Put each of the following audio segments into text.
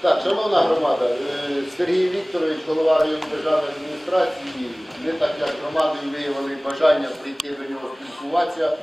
Так, шановна громада, е, Сергій Вікторович, голова районної державної адміністрації, ми так як громадою виявили бажання прийти до нього спілкуватися.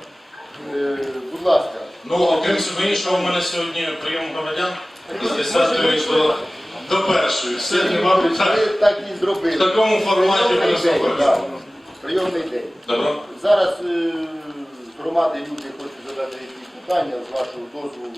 Е, Будь ласка. Ну, окрім всього іншого, у мене сьогодні прийом громадян з 10 до, до першої. Все, питань. Ви так і зробили. В такому форматі приступаємо. Прийомний день. Добро. Зараз е, з громади люди хочуть задати якісь питання з вашого дозволу.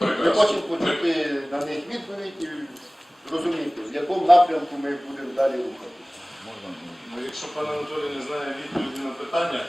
Ми хочемо почути на них відповідь і зрозуміти, в якому напрямку ми будемо далі рухатися. Ну, якщо пан Анатолій не знає відповіді на питання,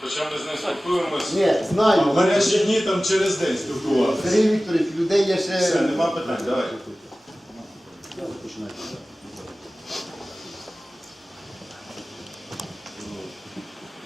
хоча ми з ним спілкуємось. Ні, знаю. Гарячі дні там через день спілкувалися. Сергій Вікторович, людей є ще. Все, нема питань, давай.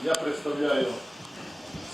Я представляю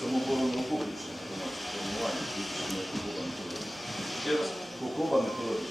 самооборону публічне громадське формування Кукуба Анатолійович. Ще раз, Кукуба Анатолійович.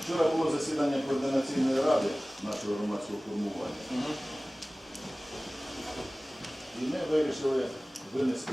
Вчора було засідання координаційної ради нашого громадського формування. І ми вирішили винести,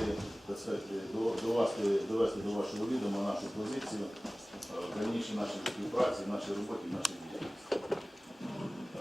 до, до вас, довести до вашого відома нашу позицію е, дальнішій нашій співпраці, нашій роботі, нашій діяльності.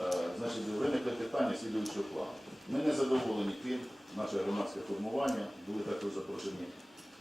Е, Значить, виникли питання слідуючого плану. Ми не задоволені тим, наше громадське формування, були також запрошені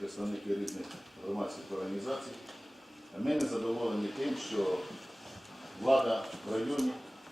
представники різних громадських організацій. Ми не задоволені тим, що влада в районі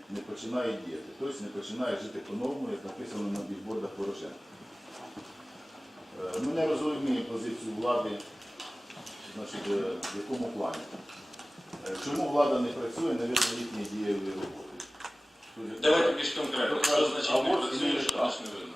не починає діяти, тобто не починає жити по-новому, як написано на бігбордах Порошенка. Е, Ми не розуміємо позицію влади, значить, е, в якому плані. Е, Чому влада не працює, видно їхньої дієвої роботи. Давайте більш конкретно. Що значить не працює, що не видно?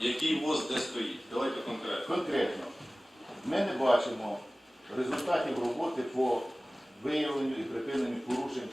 Який ВОЗ де стоїть? Давайте конкретно. Конкретно, ми не бачимо результатів роботи по виявленню і припиненню порушень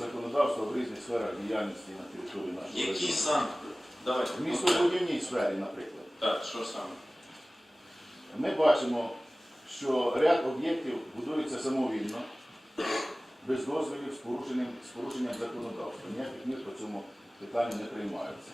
законодавства в різних сферах діяльності на території нашого Які району. саме? Давайте В конкретно. містобудівній сфері, наприклад. Так, що саме? Ми бачимо, що ряд об'єктів будується самовільно, без дозволів, з порушенням, з порушенням законодавства. Ніяких мір по цьому питанню не приймаються.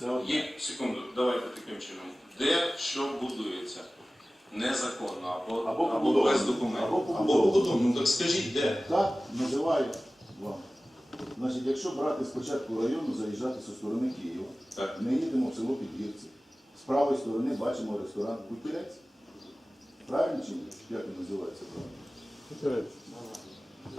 Це одне. Є, секунду, давайте таким чином. Де що будується? Незаконно або, Або або, побудовано. без документів. Або побудовано. побудовано. Ну так скажіть, де? Так, називаю вам. Значить, якщо брати спочатку району, заїжджати зі сторони Києва, Так. ми їдемо в село Підгірці. З правої сторони бачимо ресторан Кутірець. Правильно чи ні? Як він називається правильно?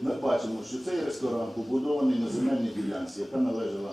Ми бачимо, що цей ресторан побудований на земельній ділянці, яка належала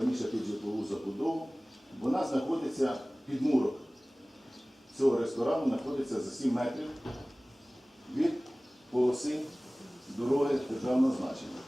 раніше під житлову забудову. Вона знаходиться під мурок цього ресторану, знаходиться за 7 метрів від полоси дороги державного значення.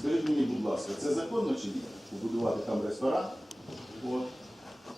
Скажіть мені, будь ласка, це законно чи ні? Побудувати там ресторан? От.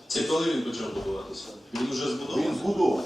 Це коли він почав будуватися? Він вже Він збудований? збудований.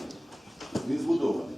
Він збудований.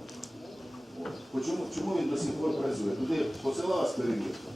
От. Чому, чому він до сих пор працює? Туди посилалась перевірка.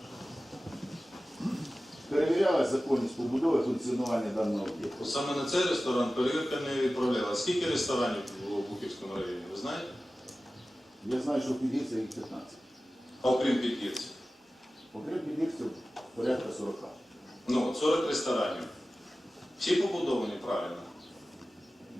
Перевірялась законність побудови функціонування даного об'єкту. Саме на цей ресторан перевірка не відправляла. Скільки ресторанів було в Буківському районі? Ви знаєте? Я знаю, що в Підгірці їх 15. А окрім підгірців? Окрім Підгірців порядка 40. Ну, от 40 ресторанів. Всі побудовані правильно.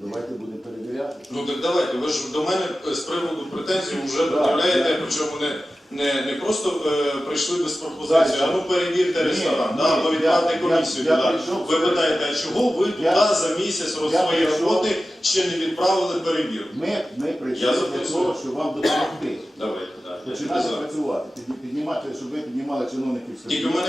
Давайте будемо перевіряти. Ну так давайте, ви ж до мене з приводу претензій вже Так, додаєте, так. причому не, не, не просто е, прийшли без пропозиції, а ну перевірте ресторан, ні, да, або відправте я- комісію я- я туди. прийшов- Ви питаєте, а чого ви туди Я- за місяць роз я своєї прийшов- роботи ще не відправили перевірку? Ми, ми Я прийшли для записую. того, щоб вам допомогти. Давайте, так. Починати працювати, підні- піднімати, щоб ви піднімали чиновників з Тільки в мене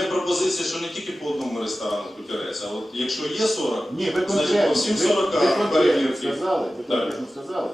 пропозиція, що не тільки по одному ресторану кутірець, а от якщо є 40, Ні, ви значить конкретно, по всім ви- 40 ви конкретно перевірки. сказали, ви Так. конкретно сказали,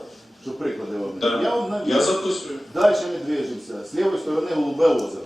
що приклади вам. Так. Я вам навів. Я записую. Далі ми движемося. З лівої сторони Голубе озеро.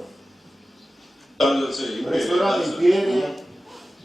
Там де це імперія, Ресторан? Імперія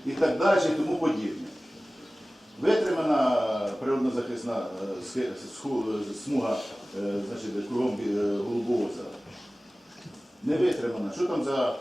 і так далі, і тому подібне. Витримана природно-захисна е, схи- сху- е, смуга е, значить, кругом е, Голубого озера. Не витримана. Що там за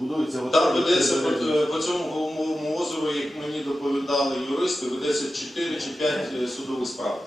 будується Там готель? ведеться по, е, по цьому головному озеру, як мені доповідали юристи, ведеться 4 чи 5 судових справ.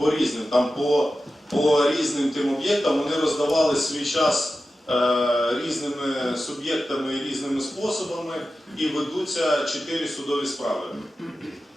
По різним, там по, по різним тим об'єктам вони роздавали свій час е, різними суб'єктами і різними способами і ведуться 4 судові справи.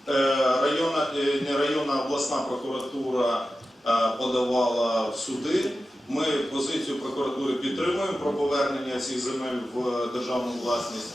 Е, районна, е, не районна, обласна прокуратура е, подавала в суди Ми позицію прокуратури підтримуємо про повернення цих земель в державну власність.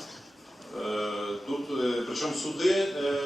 Е, Тут, е, причому суди, е,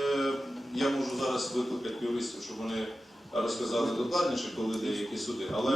я можу зараз викликати юристів, щоб вони розказали докладніше, коли деякі суди. Але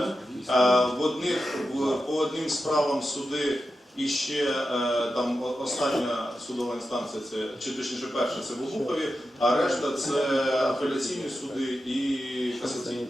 е, в одних в- по одним справам суди і ще е, там остання судова інстанція, це чи точніше перша, це в Обухові, а решта це апеляційні суди і касаційні.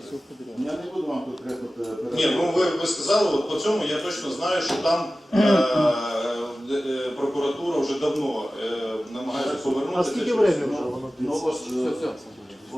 Я не буду вам конкретно Ні, ну ви, ви сказали, от по цьому я точно знаю, що там е, е, прокуратура вже давно е, намагається повернути. А скільки суд. вже воно Ну?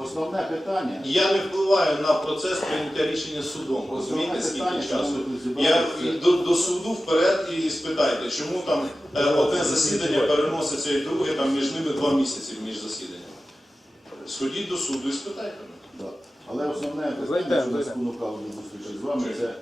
Основне питання. Я не впливаю на процес прийняття рішення судом. Розумієте, скільки часу? Я до, до суду вперед і спитайте, чому там е, одне засідання переноситься і друге, там між ними два місяці між засіданнями. Сходіть до суду і спитайте. Так. Але основне питання, що нас зайдемо. спонукало зустрічі з вами, це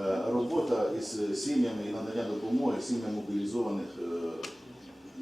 е, робота із сім'ями і надання допомоги сім'ям мобілізованих е,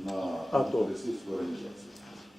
на АТО. антитерористичну організацію.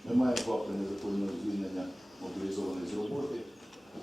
Ми маємо факти незаконного звільнення мобілізованих з роботи.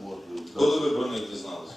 Е, Коли ви про них дізналися?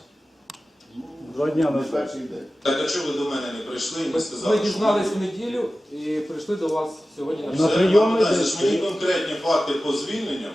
ну, Два дня не назад. перший день. Так а чого ви до мене не прийшли і не сказали? Ми що дізнались ви- в неділю і прийшли до вас сьогодні на На Все, прийомний день. ж мені конкретні факти по звільненням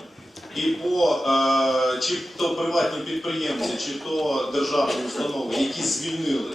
і по е, чи то приватні підприємці, чи то державні установи, які звільнили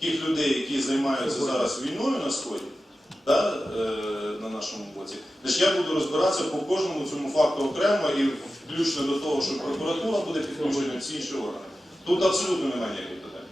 тих людей, які займаються зараз війною на сході, да, е, на нашому боці. Значить, я буду розбиратися по кожному цьому факту окремо і включно до того, що прокуратура буде підключена всі інші органи. Тут абсолютно немає ніяких питань.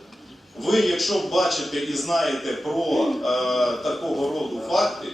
Ви, якщо бачите і знаєте про е, такого роду факти,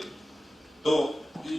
то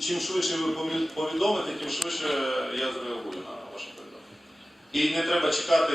чим швидше ви повідомите, тим швидше я зреагую на ваше повідомлення. І не треба чекати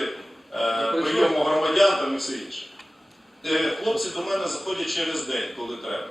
е, прийому громадян там і все інше. Е, хлопці до мене заходять через день, коли треба.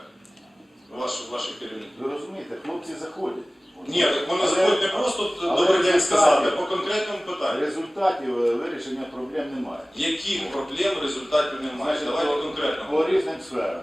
Ваші, ваші керівники. Ви розумієте, хлопці заходять. Ні, так вони заходять не просто добрий день сказати, а по конкретному питанню. Результатів е, вирішення проблем немає. Яких проблем результатів немає? Значить, Давайте по- конкретно. По різним сферам.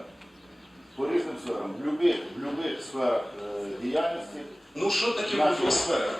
По різним сферам. В любих, в любих сферах е, діяльності. Ну що таке в сферах?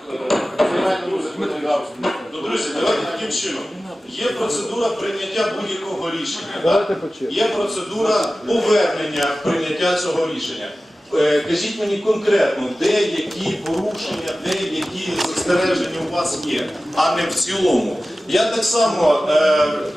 Земельному законодавстві. Ну, друзі, давайте таким чином. Є процедура прийняття будь-якого рішення. так? Є процедура повернення прийняття цього рішення. Е, Кажіть мені конкретно, де які порушення, де які застереження у вас є, а не в цілому. Я так само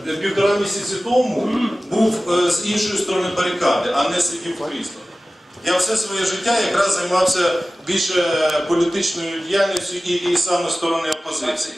е, півтора місяці тому був е, з іншої сторони барикади, а не сидів в кріслах. Я все своє життя якраз займався більше політичною діяльністю і, і саме сторони опозиції.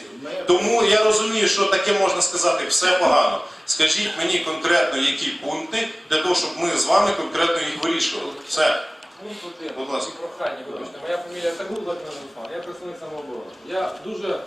Тому я розумію, що таке можна сказати все погано. Скажіть мені конкретно, які пункти для того, щоб ми з вами конкретно їх вирішували. Все. Пункт один. Будь ласка. І прохання, вибачте. Моя фамілія Тагул Владимир Руслан. Я представник самооборони. Я дуже, е,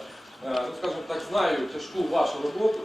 ну скажімо так, знаю тяжку вашу роботу.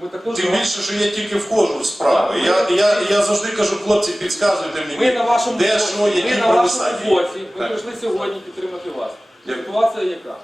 Ми також Тим більше, що я тільки входжу в справу. Я, я, я завжди кажу, хлопці, підказуйте ми мені, на вашому де боці, що, які ми на вашому провисання. боці. Ми Так. прийшли сьогодні підтримати вас. Дякую. Ситуація яка?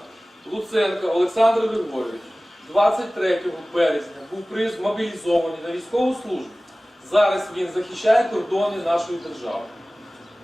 Луценко Олександр Григорович 23 березня був приз мобілізований на військову службу. Зараз він захищає кордони нашої держави.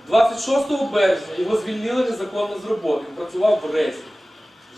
26 березня його звільнили незаконно з роботи. Він працював в РЕСі.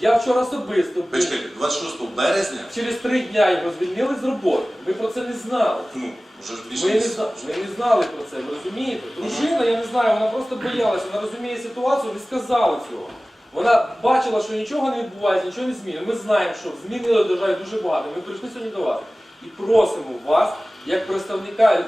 Я вчора особисто був. Почекайте, 26 березня, через три дня його звільнили з роботи. Ми про це не знали. ну, вже ж більше Ми не, місяця. зна- ми не знали про це, ви розумієте? Дружина, я не знаю, вона просто боялася, вона розуміє ситуацію, не сказала цього. Вона бачила, що нічого не відбувається, нічого не змінено. Ми знаємо, що змінили в державі дуже багато. Ми прийшли сьогодні до вас і просимо вас, як представника е,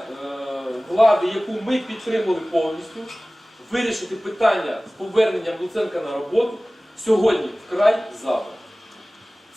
влади, яку ми підтримали повністю, вирішити питання з поверненням Луценка на роботу сьогодні, вкрай завтра.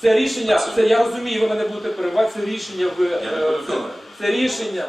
Це рішення, це я розумію, ви мене будете перебувати, це рішення в е, це, це рішення.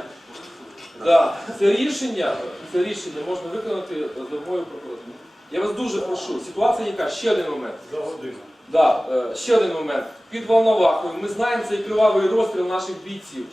Да, це рішення, це рішення можна виконати за мою прокуратуру. Я вас дуже прошу. Ситуація яка? Ще один момент. За годину. Да, е, ще один момент. Під Волновахою ми знаємо цей кривавий розстріл наших бійців.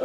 Е,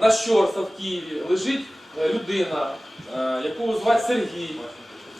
на Щорса в Києві лежить е, людина, е, яку звати Сергій,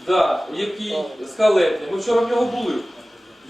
да, який з Калетня. Ми вчора в нього були.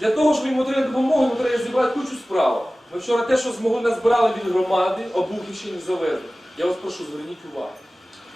Для того, щоб йому отримати допомогу, йому треба зібрати кучу справ. Ми вчора те, що змогли назбирали від громади, Обухівщини завезли. Я вас прошу, зверніть увагу.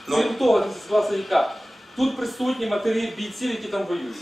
Ну. Крім того, ситуація яка? Тут присутні матері бійців, які там воюють.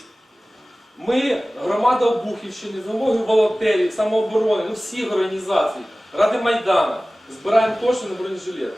Ми, громада Обухівщини, за волонтерів, самооборони, ну всіх організацій, Ради Майдана, збираємо кошти на бронежилет.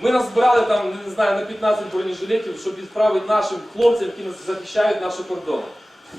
Ми назбирали там, не знаю, на 15 бронежилетів, щоб відправити нашим хлопцям, які нас захищають наші кордони.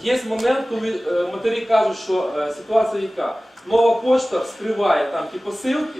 Є момент, коли е, матері кажуть, що е, ситуація яка. Нова почта вскриває там ті посилки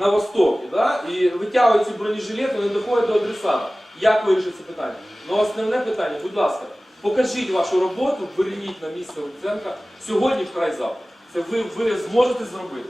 на востокі, да? і витягують ці бронежилети, вони доходять до адресата. Як вирішити це питання? Ну основне питання, будь ласка, покажіть вашу роботу, верніть на місце Луценка сьогодні вкрай завтра. Це ви, ви зможете зробити.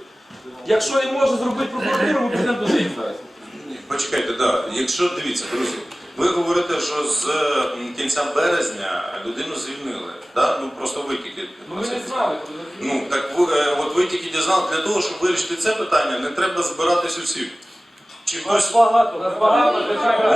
Якщо не може зробити прокуратура, ми підемо до неї зараз. Почекайте, да. Якщо дивіться, друзі, ви говорите, що з кінця березня людину звільнили. Да? Ну просто ви тільки Ну ми не знали, Ну так ви, е, от ви тільки дізнали, для того, щоб вирішити це питання, не треба збиратись усіх. Чи хтось. багато, нас багато.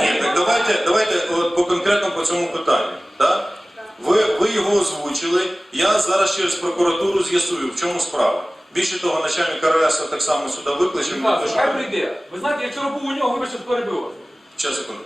Ні, так давайте, давайте от по конкретно по цьому питанню. Да? Ви, ви його озвучили. Я зараз через прокуратуру з'ясую, в чому справа. Більше того, начальник РС так само сюди викличемо. Будь ласка, Хай прийде. Ви знаєте, я вчора був у нього, вибачте, перебив вас. Час секунду.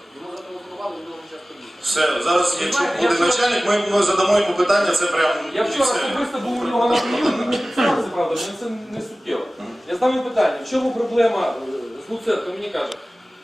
Все, зараз, якщо знаєте, буде начальник, ми, ми задамо йому питання, це прям Я вчора все. особисто був у нього на прийомі, він не підставився, правда, мені це не суттєво. Я знав йому питання, в чому проблема е, з Луценко, мені каже.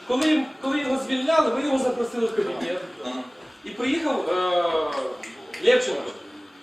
Коли, коли його звільняли, ви його запросили в кабінет. Мгм. І приїхав е, Левченко.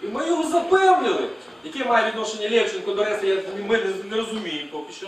І ми його запевнили, яке має відношення Левченко до решти, я, ми не, не розуміємо поки що.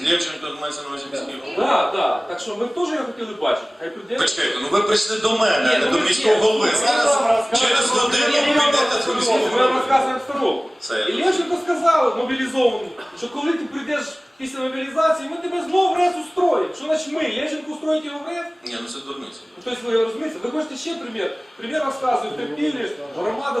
Лєвченко мається на увазі міський голова. Так, так. Так що ми теж його хотіли бачити. Хай прийде. Почекайте, ну ви прийшли до мене, а не ну до міського голови. Ну, Зараз через годину ви підете до міського Ми вам голови. розказуємо обстановку. Це я І Левченко сказав мобілізованому, що коли ти прийдеш після мобілізації, ми тебе знову в РЕС устроїмо. Що значить ми? Левченко устроїть його в РЕС? Ні, ну це дурниця. Ну, Тобто ви розумієте, ви хочете ще примір? Примір розказую, в Терпілі громада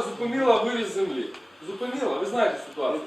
зупинила вивіз землі. Зупинила, ви знаєте ситуацію.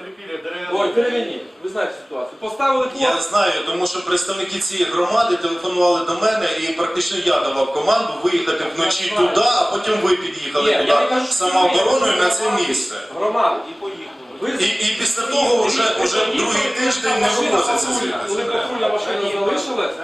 Ой, дерев'яні, ви знаєте ситуацію. Поставили Я знаю, тому що представники цієї громади телефонували до мене і практично я давав команду виїхати вночі знаю. туди, а потім ви під'їхали Ні, я не туди кажу, що самообороною на це місце. Громада. І поїхали. Ви І, і після того вже, вже другий тиждень не вивозиться звідти. Коли патрульна машина залишилась,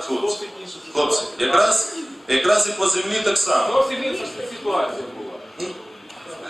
Хлопці, хлопці, якраз, якраз і по землі так само. зовсім інша ситуація була.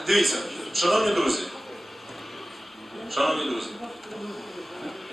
Дивіться, шановні друзі. Шановні друзі.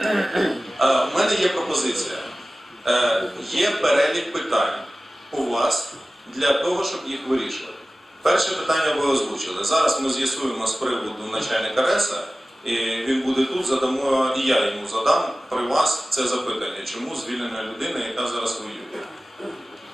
е, У мене є пропозиція. Е, Є перелік питань у вас для того, щоб їх вирішувати. Перше питання ви озвучили. Зараз ми з'ясуємо з приводу начальника РЕСа, і він буде тут, задамо, і я йому задам при вас це запитання, чому звільнена людина, яка зараз воює.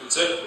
Це,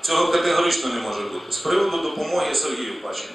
цього категорично не може бути. З приводу допомоги Сергію Пащенку.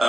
Е,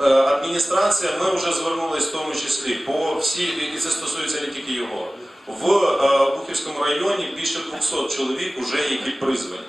е, Адміністрація, ми вже звернулись в тому числі по всі, і це стосується не тільки його. В е, Бухівському районі більше 200 чоловік вже які призвані.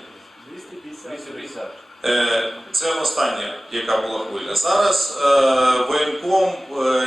Е, Це остання, яка була хвиля. Зараз воєнком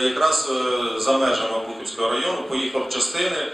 якраз за межами Бухівського району поїхав частини,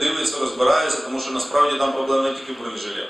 дивиться, розбирається, тому що насправді там проблема не тільки в.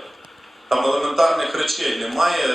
Там елементарних речей немає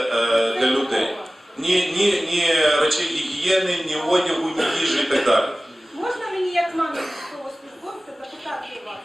для людей. Ні, ні, ні речей гігієни, ні одягу, ні їжі і так далі. Можна мені, як мамі військовослужбовця, запитати вас?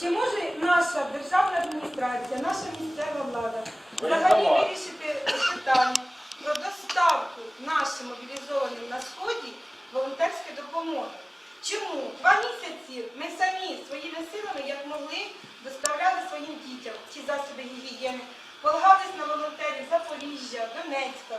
Чи може наша державна адміністрація, наша місцева влада взагалі вирішити питання про доставку нашим мобілізованим на сході волонтерської допомоги? Чому два місяці ми самі своїми силами, як могли, доставляли своїм дітям ці засоби гігієни, полагались на волонтерів Запоріжжя, Донецька.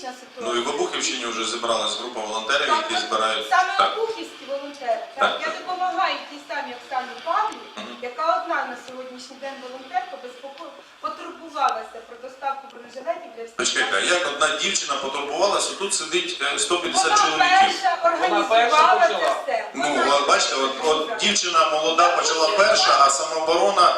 Критична ситуація. Ну і в Обухівщині вже зібралась група волонтерів, які збирають. Саме Так. Обухівські волонтери. Так. Так, я допомагаю тій самій Оксані Павлі, яка одна на сьогоднішній день волонтерка безпоко- потурбувалася про доставку бронежилетів для всіх. Почекайте, як одна дівчина потурбувалася, тут сидить е, 150 Вона чоловіків. перша організувала перша це все. Ну, Вона- бачите, от, от дівчина молода почала перша, а самооборона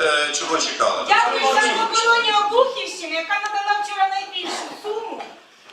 е, чого чекала? Дякую самообороні Обухівщини, яка надала вчора найбільшу суму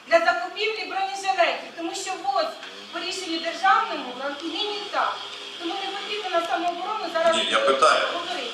для закупівлі бронежилетів, тому що ВОЗ по рішенню державному на лінії так. Тому не потрібно на самооборону зараз Ні, я питаю. говорити.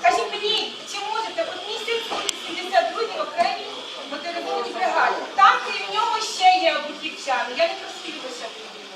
Скажіть мені, чи можете, от син 72 окремій моторизованій бригаді, там крім нього ще є обухівчани, я не про свою лише людину.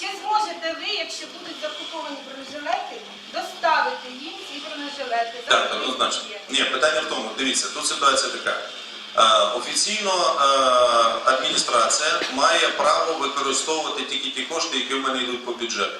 Чи зможете ви, якщо будуть закуповані бронежилети, доставити їм ці бронежилети? Так, однозначно. Ні, питання в тому, дивіться, тут ситуація така. Е, офіційно е, адміністрація має право використовувати тільки ті кошти, які в мене йдуть по бюджету.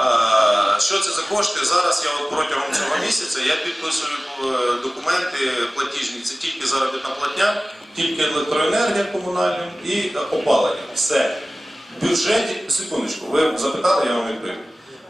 Е, Що це за кошти? Зараз я от протягом цього місяця я підписую документи платіжні. Це тільки заробітна платня, тільки електроенергія комунальна і опалення. Все. В бюджеті, секундочку, ви запитали, я вам відповім.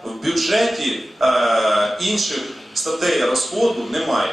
В бюджеті інших статей розходу немає.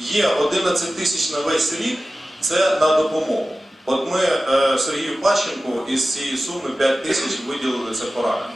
Є 11 тисяч на весь рік, це на допомогу. От ми е, Сергію Пащенку із цієї суми 5 тисяч виділили це поранення.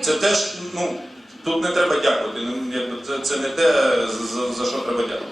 Це теж, ну, тут не треба дякувати, ну, це, це не те, за, за що треба дякувати.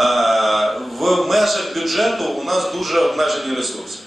Е, в межах бюджету у нас дуже обмежені ресурси.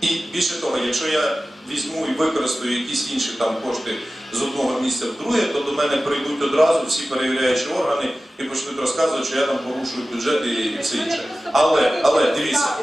І більше того, якщо я візьму і використаю якісь інші там кошти з одного місця в друге, то до мене прийдуть одразу всі перевіряючі органи і почнуть розказувати, що я там порушую бюджет і, все інше. Але, але дивіться,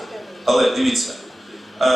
але дивіться, е,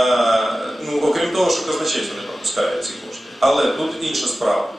ну, окрім того, що казначейство не пропускає ці кошти. Але тут інша справа.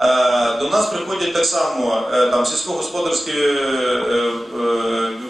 Е, до нас приходять так само е, там, сільськогосподарські е,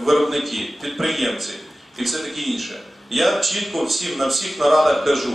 виробники, підприємці і все таке інше. Я чітко всім на всіх нарадах кажу,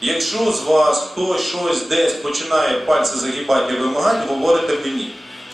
якщо з вас хтось щось десь починає пальці загибати і вимагати, говорите мені.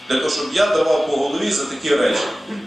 Для того, щоб я давав по голові за такі речі.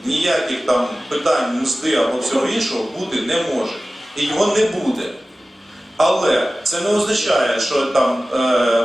Ніяких там питань, мзди або всього іншого бути не може. І його не буде. Але це не означає, що там е,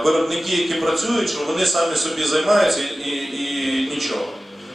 виробники, які працюють, що вони самі собі займаються і, і, і нічого.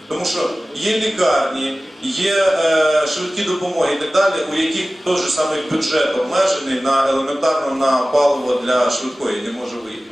Тому що є лікарні, є е, швидкі допомоги і так далі, у яких той же самий бюджет обмежений на елементарно на паливо для швидкої не може виїхати.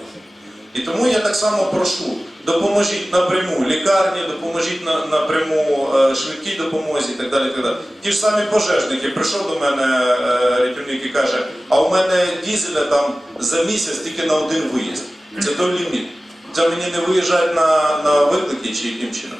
І тому я так само прошу, допоможіть напряму лікарні, допоможіть на, напряму е, швидкій допомозі і так далі. Так далі. Ті ж самі пожежники, прийшов до мене е, рятівник і каже, а у мене дізеля там за місяць тільки на один виїзд. Це той ліміт. Це мені не виїжджають на, на виклики чи яким чином.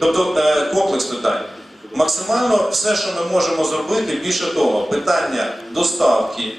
Тобто е, комплекс питань. Максимально все, що ми можемо зробити, більше того, питання доставки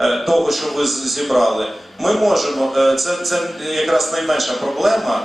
е, того, що ви зібрали, ми можемо, е, це, це якраз найменша проблема,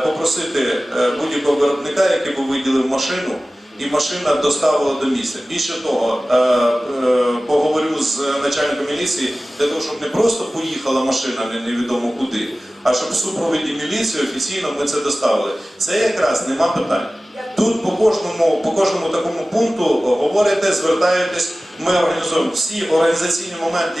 попросити будь-якого виробника, який би виділив машину, і машина доставила до місця. Більше того, е, е, поговорю з начальником міліції для того, щоб не просто поїхала машина невідомо куди, а щоб в супроводі міліції офіційно ми це доставили. Це якраз нема питань. Тут по кожному, по кожному такому пункту говорите, звертаєтесь, ми організуємо всі організаційні моменти,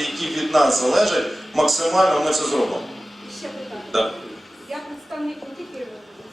які від нас залежать, максимально ми це зробимо. Ще питання. Да. Я представник не тільки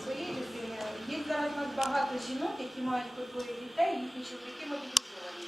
своєї людини. Є зараз у нас багато жінок, які мають по двоє дітей, їхні чоловіки мобілізовані.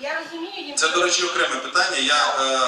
Я розумію, їм Це, до речі, окреме питання. Я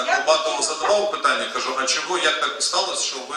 е, Кубатову задавав питання, кажу, а чого як так сталося, що ви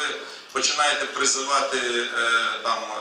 починаєте призивати е, там е,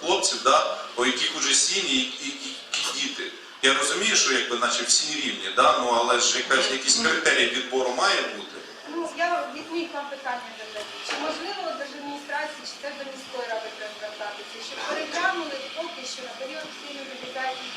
хлопців, да, у яких уже сім'ї і, і, і діти. Я розумію, що якби наче всі рівні, да, ну але ж якась якісь критерії відбору має бути. Ну, я від них вам питання. Чи можливо от держадміністрації, чи це до міської ради треба звертатися, щоб переглянули поки що на період всієї мобілізації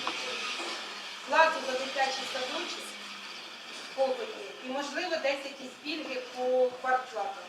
плату за дитячий садочок попити і можливо десь якісь пільги по квартплатам?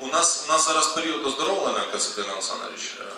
У нас, у нас зараз період оздоровлення, Костянтин Олександрович е, е,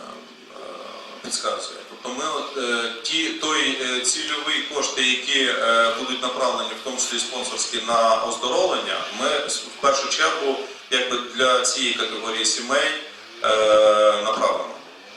підказує. Тобто ми е, ті, той цільові кошти, які будуть направлені, в тому числі спонсорські на оздоровлення, ми в першу чергу якби для цієї категорії сімей е, направимо.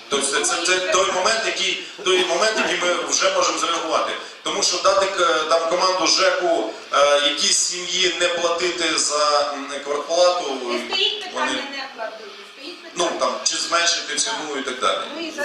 Тобто це, це, це той момент, який той момент, який ми вже можемо зреагувати. Тому що дати е, там команду ЖЕКу е, якійсь сім'ї не платити за квартплату. Не стоїть питання вони- не платити, стоїть Ну там чи зменшити ціну і так далі. Ну і за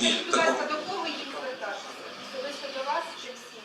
Ні, будь такого- ласка, до кого їх звертатися? Особисто до вас чи всім?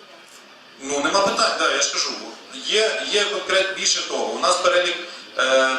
Ну нема питань, да, я ж кажу. Є, є конкретно більше того. У нас перелік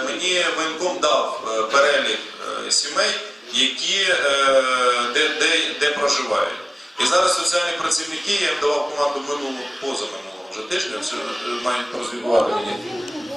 мені воєнком дав е, перелік е, сімей, які е, де, де, де проживають. І зараз соціальні працівники, я їм давав команду минулого позаминулого вже тижня, все, е, мають прозвітувати мені.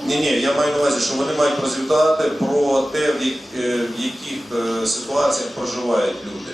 Ні, ні, я маю на увазі, що вони мають прозвітувати про те, в як- е, в яких е, ситуаціях проживають люди.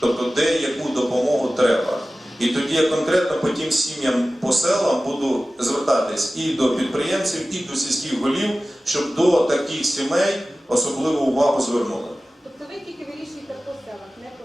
Тобто, де яку допомогу треба. І тоді я конкретно по тим сім'ям по селам буду звертатись і до підприємців, і до сільських голів, щоб до таких сімей особливу увагу звернули. Тобто ви тільки вирішуєте по селах, не по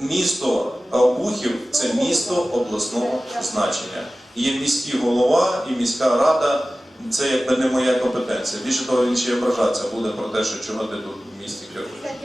місту. Місто Обухів це місто обласного значення. Є міський голова і міська рада це якби не моя компетенція. Більше того, він ще ображатися буде про те, що чого ти тут в місті керуєш.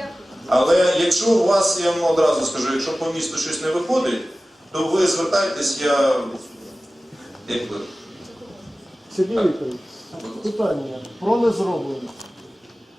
Але якщо у вас, я вам одразу скажу, якщо по місту щось не виходить, то ви звертайтесь, я як ви. Сергій Вікторович, питання про незроблені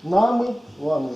нами, вами,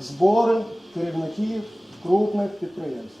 збори керівників крупних підприємств.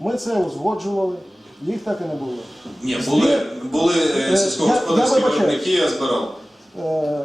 Ми це узгоджували, їх так і не було. Ні, були, були е, Е, сільськогосподарські я- я вибачаюсь. я збирав. Е,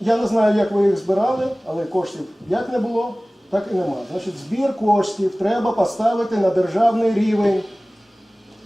я не знаю, як ви їх збирали, але коштів як не було, так і нема. Значить, збір коштів треба поставити на державний рівень.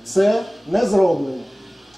Це не зроблено.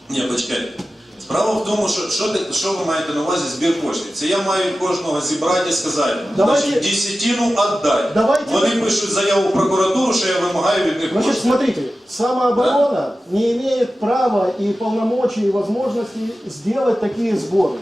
Ні, почекайте. Справа в тому, що, що, ти- що ви маєте на увазі збір коштів? Це я маю кожного зібрати і сказати, Давайте- значить, десятину віддай. Давайте- Вони пишуть заяву в прокуратуру, що я вимагаю від них Значит, коштів. смотрите, самооборона не имеет права и полномочий и возможности сделать такие сборы.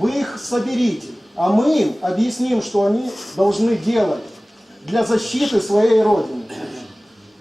Вы их соберите, а мы им объясним, что они должны делать для защиты своей родины.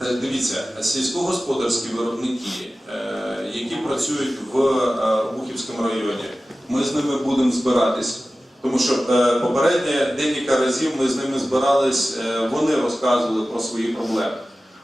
Е, Дивіться, сільськогосподарські виробники, е, які працюють в е, Бухівському районі, ми з ними будемо збиратись. Тому що е, попереднє декілька разів ми з ними збирались, е, вони розказували про свої проблеми.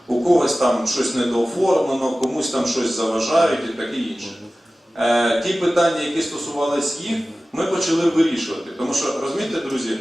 У когось там щось недооформлено, комусь там щось заважають і таке інше. Е, Ті питання, які стосувались їх, ми почали вирішувати. Тому що, розумієте, друзі, е,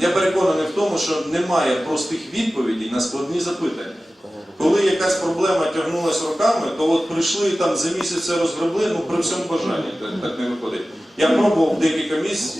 я переконаний в тому, що немає простих відповідей на складні запитання. Коли якась проблема тягнулася роками, то от прийшли там за місяць це розгребли, ну при всьому бажанні так, не виходить. Я пробував декілька місць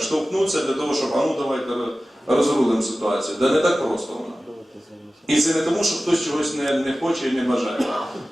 штовхнутися для того, щоб а ну давайте розрулимо ситуацію. Да не так просто воно. І це не тому, що хтось чогось не, не хоче і не бажає.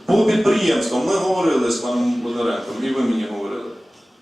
По підприємствам ми говорили з паном Бондаренком, і ви мені говорили,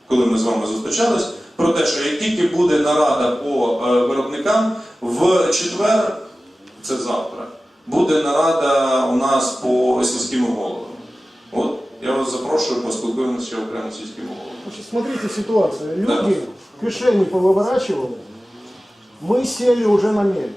коли ми з вами зустрічались, про те, що як тільки буде нарада по е, виробникам, в четвер, це завтра, буде нарада у нас по сільським головам. От я вас запрошую, поспілкуємося ще окремо сільським головами. Смотрите ситуация. Люди кишени повыворачивали, мы сели уже на мель.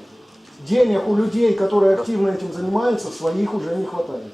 Денег у людей, которые активно этим занимаются, своих уже не хватает.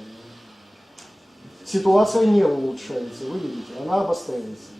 Ситуация не улучшается, вы видите, она обостряется.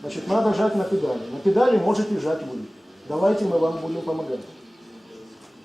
Значит, надо жать на педали. На педали можете жать вы. Давайте мы вам будем помогать.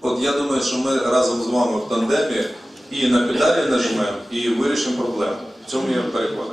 От я думаю, що ми разом з вами в тандемі і на педалі нажмемо, і вирішимо проблему. В цьому я переконаний.